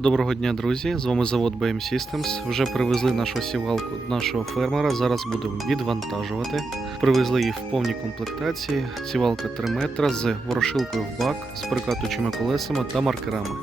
Доброго дня, друзі! З вами завод BM Systems. Вже привезли нашу сівалку нашого фермера. Зараз будемо відвантажувати. Привезли її в повній комплектації. Сівалка 3 метра з ворошилкою в бак, з прикатуючими колесами та маркерами.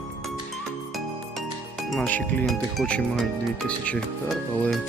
Наші клієнти хоч і мають 2000 гектар, але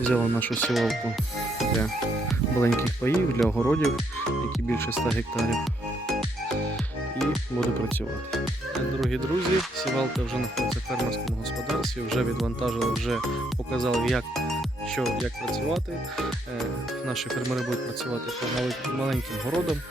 взяли нашу сівалку для маленьких паїв, для огородів, які більше 100 гектарів. І буде працювати. Дорогі друзі, сівалка вже знаходиться в фермерському господарстві, вже відвантажили, вже показали, як, що, як працювати. Е, Наші фермери будуть працювати по малень- маленьким городам,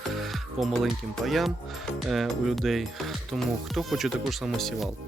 по маленьким паям е, у людей. Тому хто хоче таку ж саму сівалку,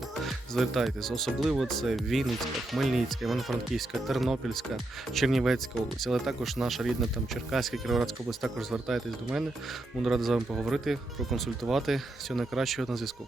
звертайтесь. Особливо це Вінницька, Хмельницька, Івано-Франківська, Тернопільська, Чернівецька область, але також наша рідна там Черкаська, Кіровоградська область. Також звертайтесь до мене. Буду радий з вами поговорити, проконсультувати. Всього найкращого на зв'язку.